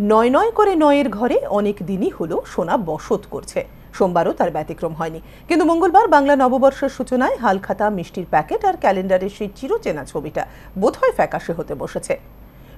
নয় নয় করে নয়ের ঘরে অনেক দিনই হলো সোনা বসত করছে। সোমবারও তার ব্যতিক্রম হয়নি। কিন্তু মঙ্গলবার বাংলা নববর্ষের সূচনায় হালখাতা মিষ্টির প্যাকেট আর ক্যালেন্ডারের সেই চিরচেনা ছবিটা বোধহয় ফ্যাকাশে হতে বসেছে।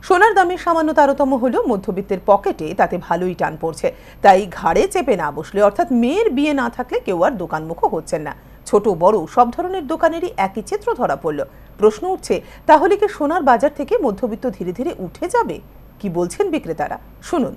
সোনার দামে সামান্য তারতম্য হলেও মধ্যবিত্তের পকেটে তাতে ভালোই টান পড়ছে। তাই ঘাড়ে চেপে না বসলে, অর্থাৎ মেয়ের বিয়ে না থাকলে কেউ আর দোকানমুখো হচ্ছেন না। ছোট বড় সব ধরনের দোকানেরই একই চিত্র ধরা পড়ল। প্রশ্ন উঠছে, তাহলে কি সোনার বাজার থেকে মধ্যবিত্ত ধীরে ধীরে উঠে যাবে? কি বলছেন বিক্রেতারা? শুনুন।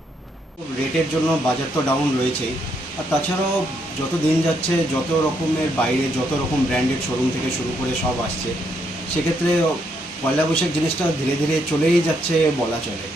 রেটের জন্য বাজার তো ডাউন রয়েছেই আর তাছাড়াও যত দিন যাচ্ছে, যত রকমের বাইরে, যত রকম ব্র্যান্ডেড শোরুম থেকে শুরু করে সব আসছে, সেক্ষেত্রে পয়লা বৈশাখ জিনিসটা ধীরে ধীরে চলেই যাচ্ছে বলা চলে।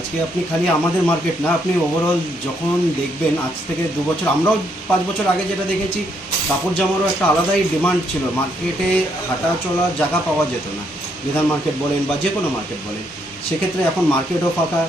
আজকে আপনি খালি আমাদের মার্কেট না, আপনি ওভারঅল যখন দেখবেন, আজ থেকে দু বছর, আমরাও পাঁচ বছর আগে যেটা দেখেছি, কাপড় জামারও একটা আলাদাই ডিমান্ড ছিল। মার্কেটে হাঁটা চলার জায়গা পাওয়া যেত না। বিধান মার্কেট বলেন বা যে কোনো মার্কেট বলেন, সেক্ষেত্রে এখন মার্কেটও ফাঁকা।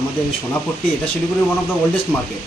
আমাদের সোনাপট্টি, এটা শিলিগুড়ির one of the oldest market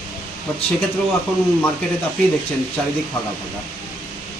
but সেক্ষেত্রেও এখন মার্কেটে আপনি দেখছেন, চারিদিক ফাঁকা ফাঁকা।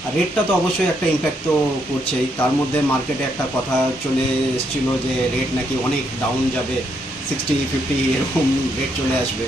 আর রেটটা তো অবশ্যই একটা ইম্প্যাক্ট তো করছেই। তার মধ্যে মার্কেটে একটা কথা চলে এসেছিল যে রেট নাকি অনেক ডাউন যাবে সিক্সটি ফিফটি এরকম রেট চলে আসবে।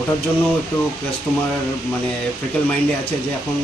ওটার জন্য একটু কাস্টমার মানে ফ্রিকেল মাইন্ডে আছে যে এখন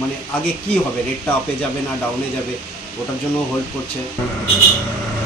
মানে আগে কি হবে? রেটটা আপে যাবে না ডাউনে যাবে? ওটার জন্য হোল্ড করছে।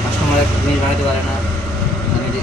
কাস্টমার জিনিস বানাতে পারে না। আমি যে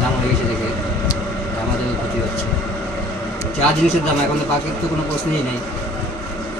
দাম হয়ে গেছে দেখে আমাদের ক্ষতি হচ্ছে। যা জিনিসের দাম, এখন তো পাখির তো কোনো প্রশ্নই নেই।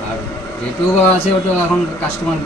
আর যেটুকু আছে ওটা এখন কাস্টমার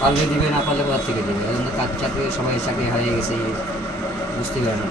পারলে দিবে, না পারলে কোথার থেকে দেবে? এখন কাজ চাকরি, সবাই চাকরি হারিয়ে গেছে বুঝতে পারে না।